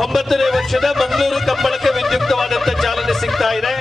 ಒಂಬತ್ತನೇ ವರ್ಷದ ಮಂಗಳೂರು ಕಂಬಳಕ್ಕೆ ವಿದ್ಯುಕ್ತವಾದಂತ ಚಾಲನೆ ಸಿಗ್ತಾ ಇದೆ.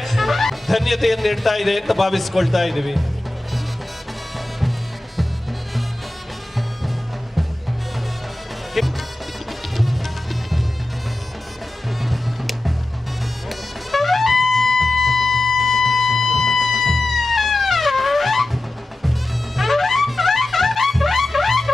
ಧನ್ಯತೆಯನ್ನು ನೀಡ್ತಾ ಇದೆ ಅಂತ ಭಾವಿಸ್ಕೊಳ್ತಾ ಇದ್ದೀವಿ.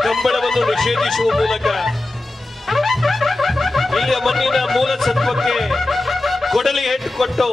ಕಂಬಳವನ್ನು ನಿಷೇಧಿಸುವ ಮೂಲಕ ಕೊಟ್ಟು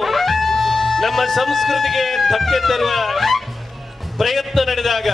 ನಮ್ಮ ಸಂಸ್ಕೃತಿಗೆ ಧಕ್ಕೆ ತರುವ ಪ್ರಯತ್ನ ನಡೆದಾಗ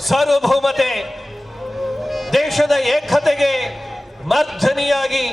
ಸಾರ್ವಭೌಮತೆ ದೇಶದ ಏಕತೆಗೆ ಮಾರ್ಧನಿಯಾಗಿ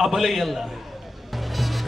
ಅಬಲೆಯಲ್ಲ.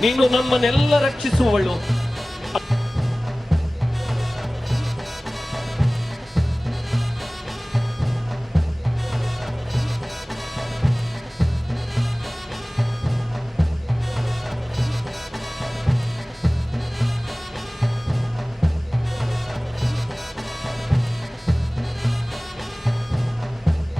ನೀನು ನಮ್ಮನ್ನೆಲ್ಲ ರಕ್ಷಿಸುವವಳು